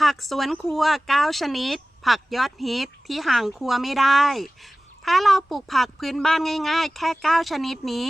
ผักสวนครัว 9 ชนิด ผักยอดฮิตที่ห่างครัวไม่ได้ ถ้าเราปลูกผักพื้นบ้านง่ายๆ แค่ 9 ชนิดนี้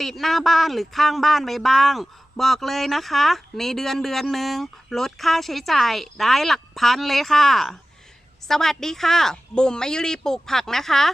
ติดหน้าบ้านหรือข้างบ้านไว้บ้าง บอกเลยนะคะ ในเดือนเดือนหนึ่งลดค่าใช้จ่ายได้หลักพันเลยค่ะ สวัสดีค่ะ บุ๋มมายุรีปลูกผักนะคะ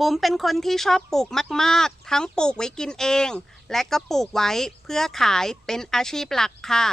บุ๋มเป็นคนที่ชอบปลูกมาก ๆ ทั้งปลูกไว้กินเอง และก็ปลูกไว้เพื่อขายเป็นอาชีพหลักค่ะ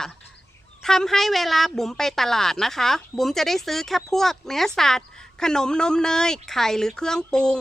ทำให้เวลาบุ๋มไปตลาดนะคะ บุ๋มจะได้ซื้อแค่พวกเนื้อสัตว์ ขนมนมเนย ไข่หรือเครื่องปรุง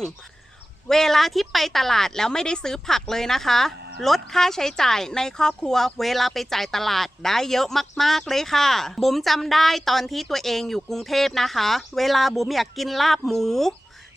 เวลาที่ไปตลาดแล้วไม่ได้ซื้อผักเลยนะคะ ลดค่าใช้จ่ายในครอบครัว เวลาไปจ่ายตลาดได้เยอะมากๆเลยค่ะ บุ๋มจำได้ตอนที่ตัวเองอยู่กรุงเทพนะคะ เวลาบุ๋มอยากกินลาบหมู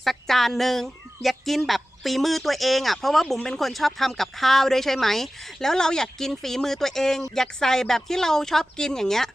สักจานหนึ่งอยากกินแบบ ฝีมือตัวเองอะ่ะเพราะว่าบุ๋มเป็นคนชอบทำกับข้าวด้วยใช่ไหม แล้วเราอยากกินฝีมือตัวเอง อยากใส่แบบที่เราชอบกินอย่างเงี้ย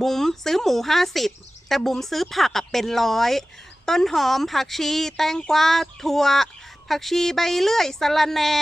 บุ๋มซื้อหมู 50 แต่บุ๋มซื้อผักอะเป็นร้อยต้นหอมผักชี แตงกวาถั่ว ผักชีใบเลื่อยสะระแหน่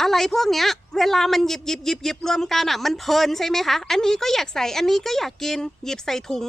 อะไรพวกเนี้ย เวลามันหยิบหยิบหยิบหยิบรวมกันอะ มันเพลินใช่ไหมคะ อันนี้ก็อยากใส่ อันนี้ก็อยากกิน หยิบใส่ถุง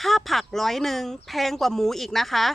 ค่าผักร้อยหนึ่งแพงกว่าหมูอีกนะคะ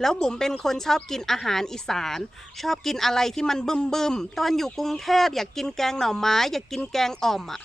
แล้วบุ๋มเป็นคนชอบกินอาหารอีสาน ชอบกินอะไรที่มันบึมบึมตอนอยู่กรุงเทพอยากกินแกงหน่อไม้อยากกินแกงอ่อมอะ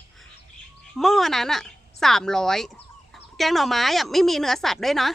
หม้อนั้นอะสามร้อยแกงหน่อไม้อะไม่มีเนื้อสัตว์ด้วยนะ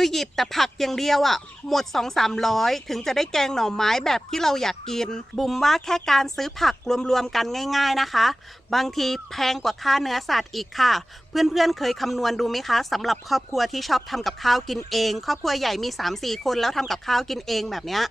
คือหยิบแต่ผักอย่างเดียวอะ หมด 2 3 0 0 ถึงจะได้แกงหน่อไม้แบบที่เราอยากกิน บุมว่าแค่การซื้อผักรวมๆกันง่าย ๆนะคะ บางทีแพงกว่าค่าเนื้อสัตว์อีกค่ะ เพื่อนๆ เคยคำนวณดูไหมคะสำหรับครอบครัวที่ชอบทำกับข้าวกินเอง ครอบครัวใหญ่มี 3-4 คนแล้วทำกับข้าวกินเองแบบเนี้ย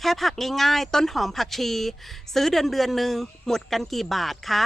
แค่ผักง่ายๆ ต้นหอมผักชี ซื้อเดือนเดือนหนึ่งหมดกันกี่บาทคะ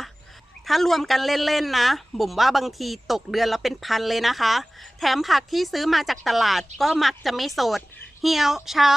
ถ้ารวมกันเล่นๆนะ บุ๋มว่าบางทีตกเดือนแล้วเป็นพันเลยนะคะ แถมผักที่ซื้อมาจากตลาดก็มักจะไม่สด เหี่ยวเช้า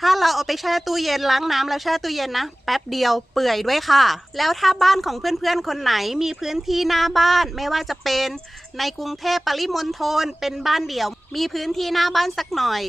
ถ้าเราเอาไปแช่ตู้เย็นล้างน้ำแล้วแช่ตู้เย็นนะ แป๊บเดียวเปื่อยด้วยค่ะ แล้วถ้าบ้านของเพื่อนๆคนไหนมีพื้นที่หน้าบ้านไม่ว่าจะเป็นในกรุงเทพปริมณฑลเป็นบ้านเดี่ยว มีพื้นที่หน้าบ้านสักหน่อย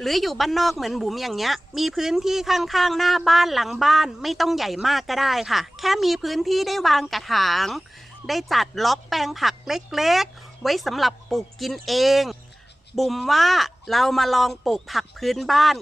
หรืออยู่บ้านนอกเหมือนบุ๋มอย่างเงี้ย มีพื้นที่ข้างๆ หน้าบ้านหลังบ้านไม่ต้องใหญ่มากก็ได้ค่ะ แค่มีพื้นที่ได้วางกระถาง ได้จัดล็อกแปลงผักเล็กๆ ไว้สำหรับปลูกกินเอง บุ๋มว่าเรามาลองปลูกผักพื้นบ้าน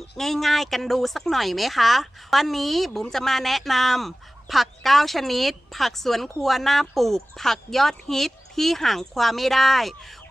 ง่าย ๆ กันดูสักหน่อยไหมคะ วันนี้บุ๋มจะมาแนะนำผัก 9 ชนิด ผักสวนครัวหน้าปลูก ผักยอดฮิตที่ห่างความไม่ได้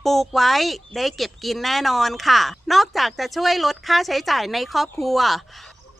ปลูกไว้ได้เก็บกินแน่นอนค่ะ นอกจากจะช่วยลดค่าใช้จ่ายในครอบครัว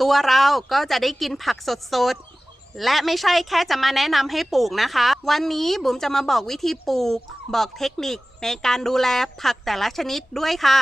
ตัวเราก็จะได้กินผักสดๆ และไม่ใช่แค่จะมาแนะนำให้ปลูกนะคะ วันนี้บุ๋มจะมาบอกวิธีปลูก บอกเทคนิคในการดูแลผักแต่ละชนิดด้วยค่ะ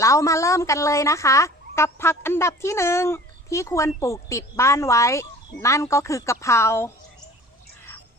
เรามาเริ่มกันเลยนะคะ กับผักอันดับที่หนึ่งที่ควรปลูกติดบ้านไว้ นั่นก็คือกะเพรา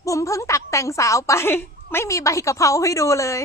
บุ๋มเพิ่งตักแต่งสาวไป ไม่มีใบกะเพราให้ดูเลย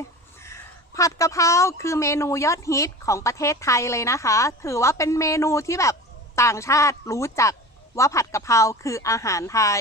ผัดกะเพราคือเมนูยอดฮิตของประเทศไทยเลยนะคะ ถือว่าเป็นเมนูที่แบบต่างชาติรู้จักว่าผัดกะเพราคืออาหารไทย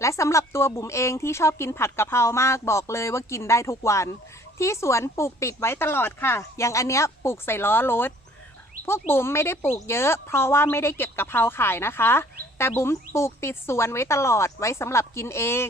และสำหรับตัวบุ๋มเองที่ชอบกินผัดกะเพรามากบอกเลยว่ากินได้ทุกวัน ที่สวนปลูกติดไว้ตลอดค่ะ อย่างอันเนี้ยปลูกใส่ล้อรถ พวกบุ๋มไม่ได้ปลูกเยอะ เพราะว่าไม่ได้เก็บกะเพราขายนะคะ แต่บุ๋มปลูกติดสวนไว้ตลอดไว้สำหรับกินเอง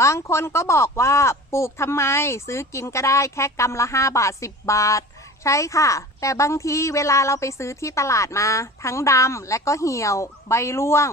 บางคนก็บอกว่าปลูกทำไมซื้อกินก็ได้แค่กำละ 5 บาท 10 บาท ใช่ค่ะ แต่บางทีเวลาเราไปซื้อที่ตลาดมา ทั้งดำและก็เหี่ยว ใบร่วง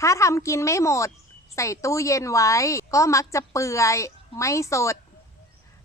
ถ้าทำกินไม่หมด ใส่ตู้เย็นไว้ ก็มักจะเปื่อยไม่สด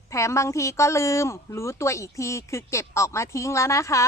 แถมบางทีก็ลืม รู้ตัวอีกทีคือเก็บออกมาทิ้งแล้วนะคะ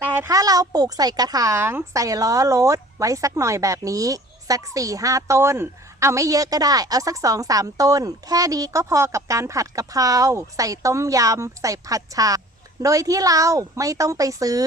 แต่ถ้าเราปลูกใส่กระถาง ใส่ล้อรถไว้สักหน่อยแบบนี้ สัก4-5ต้น เอาไม่เยอะก็ได้ เอาสัก2-3ต้น แค่ดีก็พอกับการผัดกะเพราใส่ต้มยำ ใส่ผัดฉาโดยที่เราไม่ต้องไปซื้อ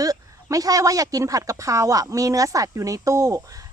ไม่ใช่ว่าอยากกินผัดกะเพราอะ มีเนื้อสัตว์อยู่ในตู้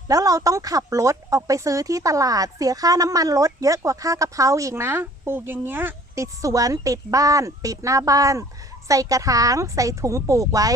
แล้วเราต้องขับรถออกไปซื้อที่ตลาด เสียค่าน้ำมันรถเยอะกว่าค่ากะเพราอีกนะ ปลูกอย่างเงี้ย ติดสวน ติดบ้าน ติดหน้าบ้าน ใส่กระถาง ใส่ถุงปลูกไว้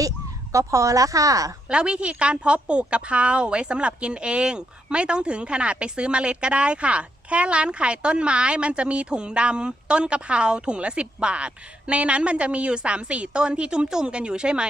ก็พอแล้วค่ะ แล้ววิธีการเพาะปลูกกะเพราไว้สำหรับกินเอง ไม่ต้องถึงขนาดไปซื้อเมล็ดก็ได้ค่ะ แค่ร้านขายต้นไม้มันจะมีถุงดำต้นกะเพราถุงละ 10 บาท ในนั้นมันจะมีอยู่ 3-4 ต้นที่จุ่มๆกันอยู่ใช่ไหม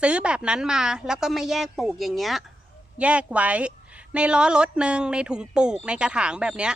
ซื้อแบบนั้นมาแล้วก็ไม่แยกปลูกอย่างเงี้ย แยกไว้ ในล้อรถหนึ่งในถุงปลูกในกระถางแบบเนี้ย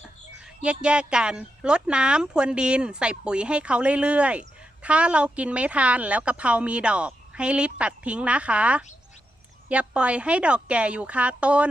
แยกๆกันลดน้ำพรวนดิน ใส่ปุ๋ยให้เขาเรื่อยๆ ถ้าเรากินไม่ทันแล้วกะเพรามีดอก ให้รีบตัดทิ้งนะคะ อย่าปล่อยให้ดอกแก่อยู่คาต้น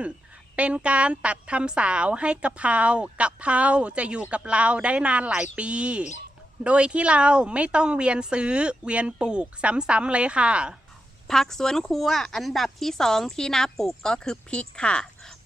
เป็นการตัดทำสาวให้กะเพรากะเพราจะอยู่กับเราได้นานหลายปี โดยที่เราไม่ต้องเวียนซื้อเวียนปลูกซ้ำๆเลยค่ะผักสวนครัวอันดับที่สองที่น่าปลูกก็คือพริกค่ะ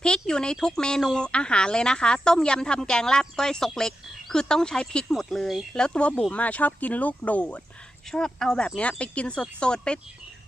พริกอยู่ในทุกเมนูอาหารเลยนะคะ ต้มยำทำแกงลาบก้อยซกเล็ก คือต้องใช้พริกหมดเลย แล้วตัวบุ๋มมาชอบกินลูกโดด ชอบเอาแบบเนี้ย ไปกินสดๆไป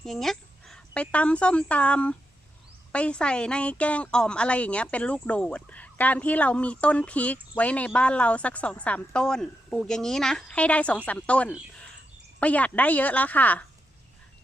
อย่างเงี้ย ไปตำส้มตำไปใส่ในแกงอ่อมอะไรอย่างเงี้ย เป็นลูกโดด การที่เรามีต้นพริกไว้ในบ้านเราสักสองสามต้น ปลูกอย่างนี้นะ ให้ได้สองสามต้น ประหยัดได้เยอะแล้วค่ะ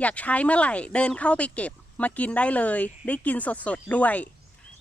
อยากใช้เมื่อไหร่เดินเข้าไปเก็บมากินได้เลย ได้กินสดๆด้วย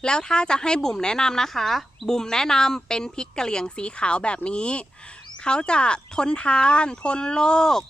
แล้วถ้าจะให้บุ๋มแนะนำนะคะ บุ๋มแนะนำเป็นพริกกะเหรี่ยงสีขาวแบบนี้ เขาจะทนทาน ทนโรค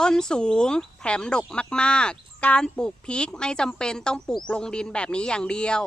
ต้นสูงแถมดกมากๆ การปลูกพริกไม่จำเป็นต้องปลูกลงดินแบบนี้อย่างเดียว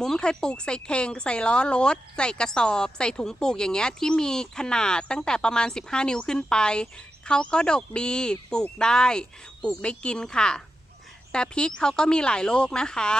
มุ้มเคยปลูกใส่เข่งใส่ล้อรถ ใส่กระสอบ ใส่ถุงปลูกอย่างเงี้ยที่มีขนาดตั้งแต่ประมาณ 15 นิ้วขึ้นไปเขาก็ดกดีปลูกได้ ปลูกได้กินค่ะ แต่พริกเขาก็มีหลายโรคนะคะ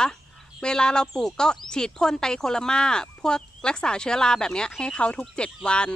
เวลาเราปลูกก็ฉีดพ่นไตรโคโรมาพวกรักษาเชื้อราแบบเนี้ยให้เขาทุก 7 วัน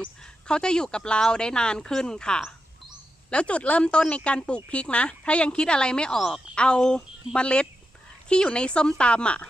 เขาจะอยู่กับเราได้นานขึ้นค่ะ แล้วจุดเริ่มต้นในการปลูกพริกนะ ถ้ายังคิดอะไรไม่ออก เอาเมล็ดที่อยู่ในส้มตำอะ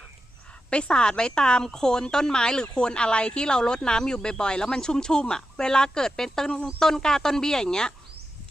ไปสาดไว้ตามโคนต้นไม้หรือโคนอะไรที่เรารดน้ำอยู่บ่อยๆ แล้วมันชุ่มๆอะเวลาเกิดเป็นต้นต้นกาต้นเบี้ยอย่างเงี้ย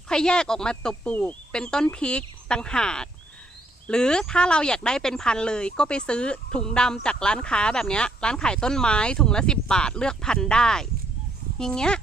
ค่อยแยกออกมาตกปลูก เป็นต้นพริกต่างหากหรือถ้าเราอยากได้เป็นพันเลย ก็ไปซื้อถุงดำจากร้านค้าแบบเนี้ย ร้านขายต้นไม้ถุงละสิบบาทเลือกพันได้ อย่างเงี้ย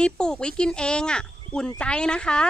มีปลูกไว้กินเองอะ อุ่นใจนะคะ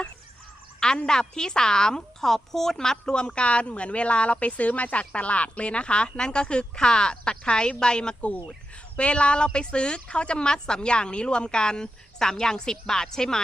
อันดับที่ 3 ขอพูดมัดรวมกันเหมือนเวลาเราไปซื้อมาจากตลาดเลยนะคะ นั่นก็คือข่าตะไคร้ใบมะกรูด เวลาเราไปซื้อเขาจะมัดสามอย่างนี้รวมกัน 3 อย่าง 10 บาทใช่ไหม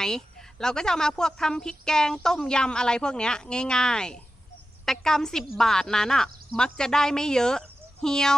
เราก็จะมาพวกทำพริกแกงต้มยำอะไรพวกเนี้ยง่ายๆ แต่กำ10 บาทนั้นอะ มักจะได้ไม่เยอะ เหี่ยว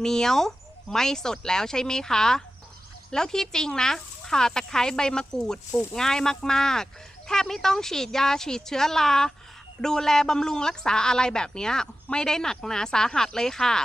เหนียว ไม่สดแล้วใช่ไหมคะ แล้วที่จริงนะ ข่าตะไคร้ใบมะกรูดปลูกง่ายมากๆ แทบไม่ต้องฉีดยาฉีดเชื้อราดูแลบำรุงรักษาอะไรแบบนี้ไม่ได้หนักหนาสาหัสเลยค่ะ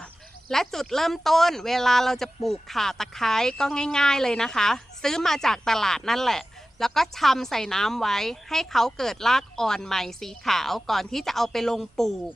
และจุดเริ่มต้นเวลาเราจะปลูกข่าตะไคร้ก็ง่าย ๆเลยนะคะ ซื้อมาจากตลาดนั่นแหละ แล้วก็ชำใส่น้ำไว้ให้เขาเกิดรากอ่อนใหม่สีขาวก่อนที่จะเอาไปลงปลูก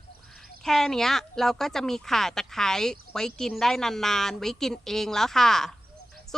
แค่นี้เราก็จะมีข่าตะไคร้ไว้กินได้นานๆ ไว้กินเองแล้วค่ะ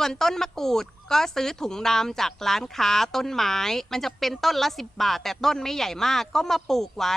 ส่วนต้นมะกรูดก็ซื้อถุงดำจากร้านค้าต้นไม้ มันจะเป็นต้นละ 10 บาท แต่ต้นไม่ใหญ่มากก็มาปลูกไว้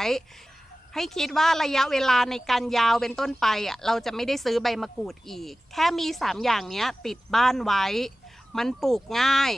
ให้คิดว่าระยะเวลาในการยาวเป็นต้นไปอะเราจะไม่ได้ซื้อใบมะกรูดอีก แค่มี 3 อย่างเนี้ยติดบ้านไว้ มันปลูกง่าย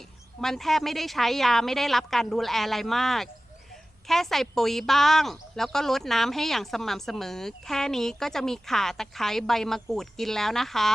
มันแทบไม่ได้ใช้ยาไม่ได้รับการดูแลอะไรมาก แค่ใส่ปุ๋ยบ้าง แล้วก็ลดน้ำให้อย่างสม่ำเสมอ แค่นี้ก็จะมีขาตะไคร้ใบมะกรูดกินแล้วนะคะ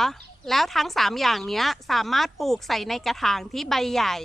แล้วทั้ง 3 อย่างนี้สามารถปลูกใส่ในกระถางที่ใบใหญ่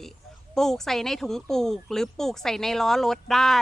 ปลูกใส่ในถุงปลูก หรือปลูกใส่ในล้อรถได้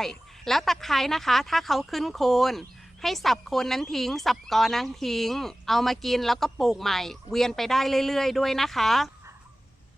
แล้วตะไคร้นะคะ ถ้าเขาขึ้นโคน ให้สับโคนนั้นทิ้ง สับกอนั้นทิ้ง เอามากินแล้วก็ปลูกใหม่ เวียนไปได้เรื่อย ๆ ด้วยนะคะ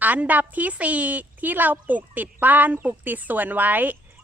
อันดับที่ 4 ที่เราปลูกติดบ้านปลูกติดสวนไว้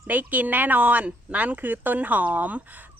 ได้กินแน่นอน นั่นคือต้นหอม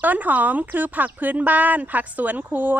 ต้นหอมคือผักพื้นบ้าน ผักสวนครัว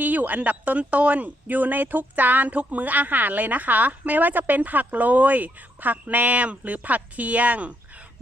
ที่อยู่อันดับต้นๆ อยู่ในทุกจานทุกมื้ออาหารเลยนะคะ ไม่ว่าจะเป็นผักโรย ผักแหนม หรือผักเคียง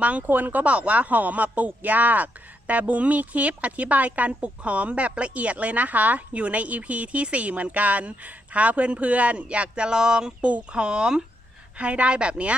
บางคนก็บอกว่าหอมมาปลูกยาก แต่บุ๋มมีคลิปอธิบายการปลูกหอมแบบละเอียดเลยนะคะ อยู่ใน EP ที่ 4 เหมือนกัน ถ้าเพื่อนๆ อยากจะลองปลูกหอม ให้ได้แบบนี้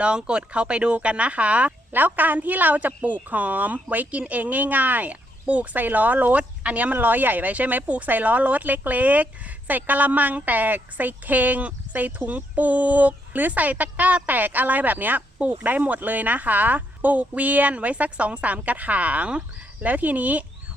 ลองกดเข้าไปดูกันนะคะ แล้วการที่เราจะปลูกหอมไว้กินเองง่าย ๆ ปลูกใส่ล้อรถ อันนี้มันล้อใหญ่ไปใช่ไหมปลูกใส่ล้อรถเล็ก ๆ ใส่กระมังแตก ใส่เข่งใส่ถุงปลูก หรือใส่ตะกร้าแตกอะไรแบบนี้ปลูกได้หมดเลยนะคะ ปลูกเวียนไว้สักสองสามกระถาง แล้วทีนี้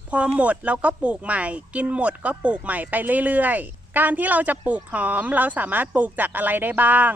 พอหมดเราก็ปลูกใหม่ กินหมดก็ปลูกใหม่ไปเรื่อยๆ การที่เราจะปลูกหอมเราสามารถปลูกจากอะไรได้บ้าง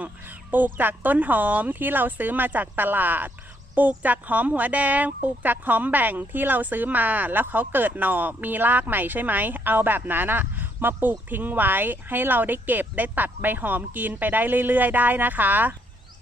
ปลูกจากต้นหอมที่เราซื้อมาจากตลาด ปลูกจากหอมหัวแดง ปลูกจากหอมแบ่งที่เราซื้อมา แล้วเขาเกิดหน่อมีรากใหม่ใช่ไหม เอาแบบนั้นอะมาปลูกทิ้งไว้ให้เราได้เก็บได้ตัดใบหอมกินไปได้เรื่อย ๆ ได้นะคะ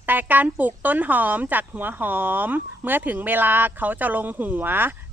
แต่การปลูกต้นหอมจากหัวหอม เมื่อถึงเวลาเขาจะลงหัว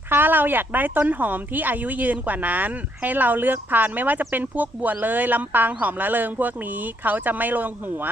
ถ้าเราอยากได้ต้นหอมที่อายุยืนกว่านั้น ให้เราเลือกพันธุ์ไม่ว่าจะเป็นพวกบัวเลยลำปางหอมละเริงพวกนี้ เขาจะไม่ลงหัว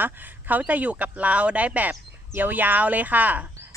เขาจะอยู่กับเราได้แบบยาวๆเลยค่ะ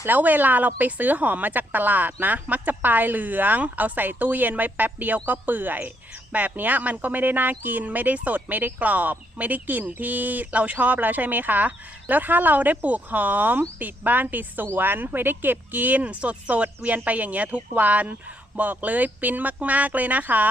แล้วเวลาเราไปซื้อหอมมาจากตลาดนะ มักจะปลายเหลือง เอาใส่ตู้เย็นไว้แป๊บเดียวก็เปื่อย แบบนี้มันก็ไม่ได้น่ากิน ไม่ได้สดไม่ได้กรอบ ไม่ได้กลิ่นที่เราชอบแล้วใช่ไหมคะ แล้วถ้าเราได้ปลูกหอม ติดบ้านติดสวน ไว้ได้เก็บกิน สดสดเวียนไปอย่างเงี้ยทุกวัน บอกเลยปิ้นมาก ๆเลยนะคะ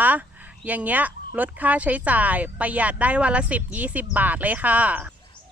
อย่างเงี้ยลดค่าใช้จ่ายประหยัดได้วันละ 10-20 บาทเลยค่ะ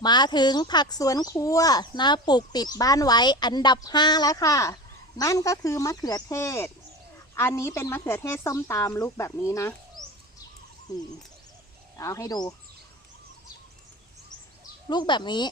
มาถึงผักสวนครัวน่าปลูกติดบ้านไว้อันดับ5แล้วค่ะ นั่นก็คือมะเขือเทศ อันนี้เป็นมะเขือเทศส้มตำลูกแบบนี้นะเอาให้ดู ลูกแบบนี้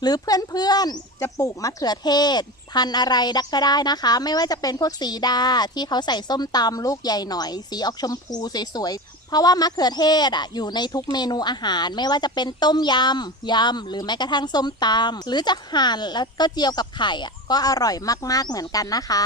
หรือเพื่อนๆจะปลูกมะเขือเทศ พันธุ์อะไรดักก็ได้นะคะ ไม่ว่าจะเป็นพวกสีดาที่เขาใส่ส้มตำลูกใหญ่หน่อย สีออกชมพูสวยๆ เพราะว่ามะเขือเทศอะอยู่ในทุกเมนูอาหาร ไม่ว่าจะเป็นต้มยำยำหรือแม้กระทั่งส้มตำหรือจะหั่นแล้วก็เจียวกับไข่อะก็อร่อยมากๆเหมือนกันนะคะ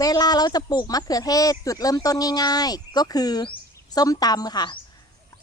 เวลาเราจะปลูกมะเขือเทศจุดเริ่มต้นง่าย ๆ ก็คือส้มตำค่ะ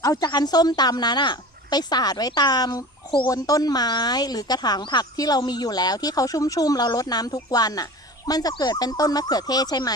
เอาจานส้มตำนั้นอะไปสาดไว้ตามโคนต้นไม้หรือกระถางผักที่เรามีอยู่แล้วที่เขาชุ่มๆเรารดน้ำทุกวันอะ มันจะเกิดเป็นต้นมะเขือเทศใช่ไหม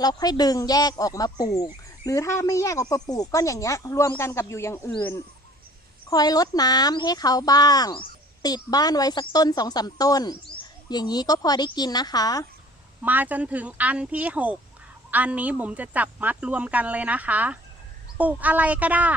เราค่อยดึงแยกออกมาปลูก หรือถ้าไม่แยกออกมาปลูกก็อย่างเงี้ย รวมกันกับอยู่อย่างอื่น คอยรดน้ำให้เขาบ้าง ติดบ้านไว้สักต้นสองสามต้น อย่างนี้ก็พอได้กินนะคะ มาจนถึงอันที่หกอันนี้ผมจะจับมัดรวมกันเลยนะคะ ปลูกอะไรก็ได้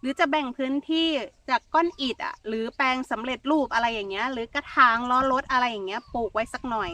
หรือจะแบ่งพื้นที่จากก้อนอิฐอะ หรือแปลงสำเร็จรูปอะไรอย่างเงี้ย หรือกระถางล้อรถอะไรอย่างเงี้ย ปลูกไว้สักหน่อย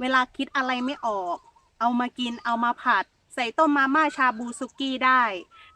เวลาคิดอะไรไม่ออก เอามากินเอามาผัด ใส่ต้มมาม่าชาบูซุกี้ได้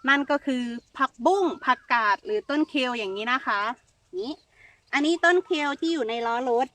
นั่นก็คือผักบุ้งผักกาดหรือต้นเคลอย่างนี้นะคะ นี้อันนี้ต้นเคลที่อยู่ในล้อรถ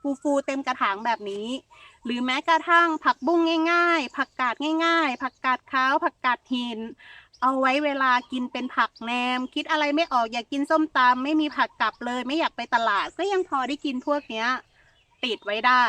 ฟูฟูๆเต็มกระถางแบบนี้ หรือแม้กระทั่งผักบุ้งง่าย ๆ ผักกาดง่าย ๆ ผักกาดขาวผักกาดหิน เอาไว้เวลากินเป็นผักแหนม คิดอะไรไม่ออกอยากกินส้มตำไม่มีผักกลับเลย ไม่อยากไปตลาดก็ยังพอได้กินพวกเนี้ยติดไว้ได้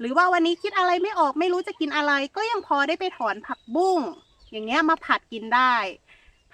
หรือว่าวันนี้คิดอะไรไม่ออกไม่รู้จะกินอะไร ก็ยังพอได้ไปถอนผักบุ้งอย่างเงี้ยมาผัดกินได้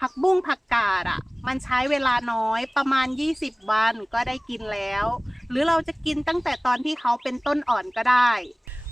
ผักบุ้งผักกาดอะ มันใช้เวลาน้อยประมาณ 20 วันก็ได้กินแล้ว หรือเราจะกินตั้งแต่ตอนที่เขาเป็นต้นอ่อนก็ได้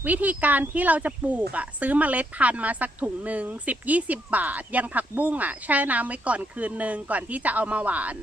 วิธีการที่เราจะปลูกอะ ซื้อเมล็ดพันธุ์มาสักถุงหนึ่ง10-20 บาทย่างผักบุ้งอะแช่น้ำไว้ก่อนคืนหนึ่งก่อนที่จะเอามาหวาน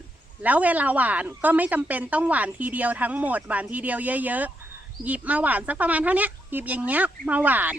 แล้วเวลาหวานก็ไม่จำเป็นต้องหวานทีเดียวทั้งหมดหวานทีเดียวเยอะๆ หยิบมาหวานสักประมาณเท่านี้หยิบอย่างเงี้ยมาหวาน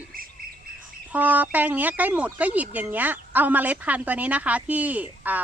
พอแปลงเนี้ยใกล้หมดก็หยิบอย่างเงี้ย เอามาเมล็ดพันธุ์ตัวนี้นะคะ ที่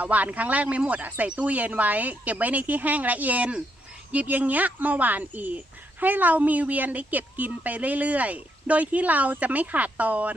หวานครั้งแรกไม่หมดอะใส่ตู้เย็นไว้ เก็บไว้ในที่แห้งและเย็น หยิบอย่างเงี้ยมาหวานอีก ให้เรามีเวียนได้เก็บกินไปเรื่อยๆ โดยที่เราจะไม่ขาดตอน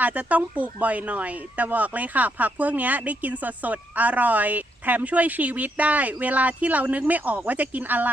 อาจจะต้องปลูกบ่อยหน่อย แต่บอกเลยค่ะ ผักพวกเนี้ยได้กินสดๆอร่อย แถมช่วยชีวิตได้ เวลาที่เรานึกไม่ออกว่าจะกินอะไร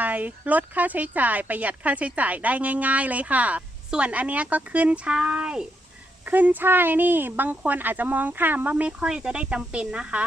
ลดค่าใช้จ่ายประหยัดค่าใช้จ่ายได้ง่าย ๆ เลยค่ะ ส่วนอันเนี้ยก็ขึ้นช่ายขึ้นช่ายนี่บางคนอาจจะมองข้ามว่าไม่ค่อยจะได้จำเป็นนะคะ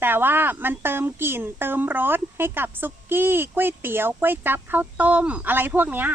แต่ว่ามันเติมกลิ่นเติมรสให้กับซุกี้ก๋วยเตี๋ยวก๋วยจับข้าวต้ม อะไรพวกเนี้ย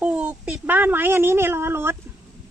ปลูกติดบ้านไว้อันนี้ในล้อรถ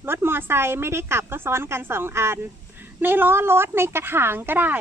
รถมอไซค์ไม่ได้กลับก็ซ้อนกันสองอัน ในล้อรถในกระถางก็ได้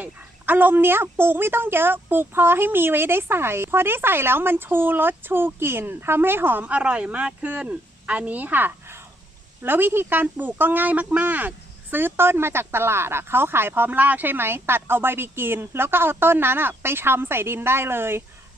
อารมณ์เนี้ยปลูกไม่ต้องเยอะปลูกพอให้มีไว้ได้ใส่ พอได้ใส่แล้วมันชูรสชูกลิ่นทำให้หอมอร่อยมากขึ้น อันนี้ค่ะ แล้ววิธีการปลูกก็ง่ายมากๆ ซื้อต้นมาจากตลาดอะเขาขายพร้อมรากใช่ไหม ตัดเอาใบไปกิน แล้วก็เอาต้นนั้นอะไปชำใส่ดินได้เลย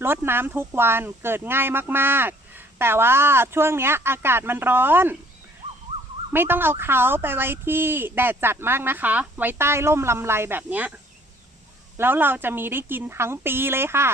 ลดน้ำทุกวันเกิดง่ายมากๆ แต่ว่าช่วงเนี้ยอากาศมันร้อน ไม่ต้องเอาเขาไปไว้ที่แดดจัดมากนะคะ ไว้ใต้ร่มลำไรแบบเนี้ย แล้วเราจะมีได้กินทั้งปีเลยค่ะ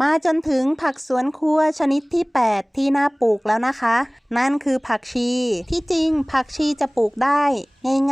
มาจนถึงผักสวนครัวชนิดที่ 8 ที่น่าปลูกแล้วนะคะ นั่นคือผักชีที่จริงผักชีจะปลูกได้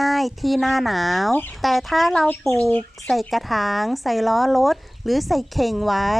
ง่ายๆที่หน้าหนาว แต่ถ้าเราปลูกใส่กระถางใส่ล้อรถ หรือใส่เข่งไว้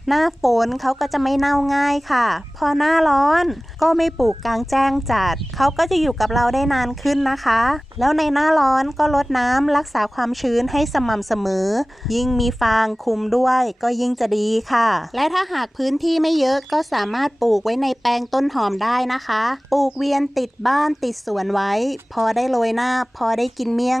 หน้าฝนเขาก็จะไม่เน่าง่ายค่ะ พอหน้าร้อนก็ไม่ปลูกกลางแจ้งจัด เขาก็จะอยู่กับเราได้นานขึ้นนะคะ แล้วในหน้าร้อนก็ลดน้ำรักษาความชื้นให้สม่ำเสมอ ยิ่งมีฟางคุมด้วยก็ยิ่งจะดีค่ะ และถ้าหากพื้นที่ไม่เยอะก็สามารถปลูกไว้ในแปลงต้นหอมได้นะคะ ปลูกเวียนติดบ้านติดสวนไว้ พอได้โรยหน้าพอได้กินเมี่ยง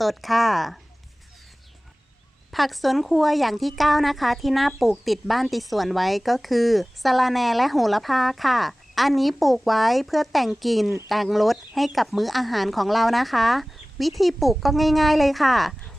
สดๆ ค่ะ ผักสวนครัวอย่างที่ 9 นะคะ ที่น่าปลูกติดบ้านติดสวนไว้ก็คือสะระแหน่และโหระพาค่ะ อันนี้ปลูกไว้เพื่อแต่งกลิ่นแต่งรสให้กับมื้ออาหารของเรานะคะ วิธีปลูกก็ง่าย ๆ เลยค่ะ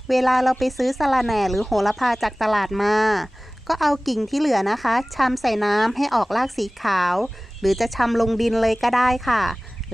เวลาเราไปซื้อสะระแหน่หรือโหระพาจากตลาดมาก็เอากิ่งที่เหลือนะคะชำใส่น้ำให้ออกรากสีขาว หรือจะชำลงดินเลยก็ได้ค่ะ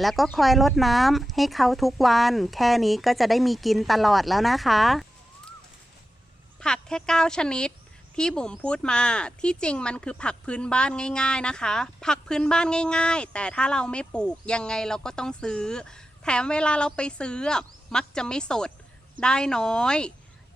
แล้วก็คอยรดน้ำให้เขาทุกวัน แค่นี้ก็จะได้มีกินตลอดแล้วนะคะ ผักแค่ 9 ชนิดที่บุ๋มพูดมาที่จริงมันคือผักพื้นบ้านง่าย ๆนะคะ ผักพื้นบ้านง่าย ๆ แต่ถ้าเราไม่ปลูกยังไงเราก็ต้องซื้อ แถมเวลาเราไปซื้อ มักจะไม่สดได้น้อย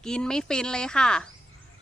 กินไม่ฟินเลยค่ะ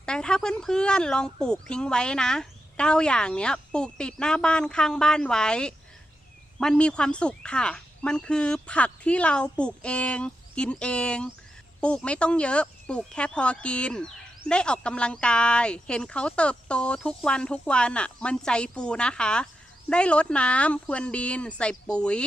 แต่ถ้าเพื่อนๆลองปลูกทิ้งไว้นะเก้าอย่างเนี้ยปลูกติดหน้าบ้านข้างบ้านไว้ มันมีความสุขค่ะ มันคือผักที่เราปลูกเอง กินเอง ปลูกไม่ต้องเยอะ ปลูกแค่พอกิน ได้ออกกำลังกาย เห็นเขาเติบโตทุกวันทุกวันอะ มันใจฟูนะคะ ได้ลดน้ำพรวนดิน ใส่ปุ๋ย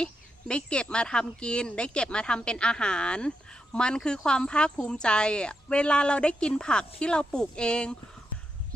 ได้เก็บมาทำกิน ได้เก็บมาทำเป็นอาหาร มันคือความภาคภูมิใจ เวลาเราได้กินผักที่เราปลูกเอง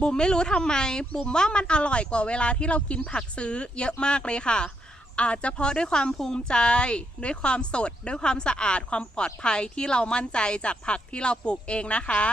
บุ๋มไม่รู้ทำไม บุ๋มว่ามันอร่อยกว่าเวลาที่เรากินผักซื้อเยอะมากเลยค่ะ อาจจะเพราะด้วยความภูมิใจ ด้วยความสด ด้วยความสะอาด ความปลอดภัยที่เรามั่นใจจากผักที่เราปลูกเองนะคะ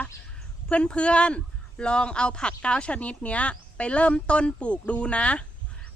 เพื่อนๆลองเอาผักเก้าชนิดนี้ไปเริ่มต้นปลูกดูนะ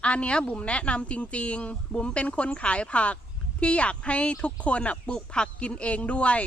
อันนี้บุ๋มแนะนำจริง ๆ บุ๋มเป็นคนขายผักที่อยากให้ทุกคนอะปลูกผักกินเองด้วย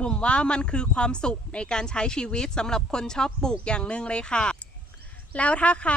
บุ๋มว่ามันคือความสุขในการใช้ชีวิตสำหรับคนชอบปลูกอย่างหนึ่งเลยค่ะ แล้วถ้าใคร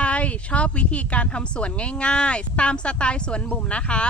ชอบวิธีการทำสวนง่ายๆ ตามสไตล์สวนบุ๋มนะคะ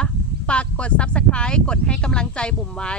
ฝากกด Subscribe กดให้กำลังใจบุ๋มไว้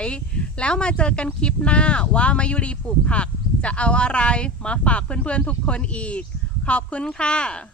แล้วมาเจอกันคลิปหน้าว่ามายุรีปลูกผักจะเอาอะไรมาฝากเพื่อนๆทุกคนอีก ขอบคุณค่ะ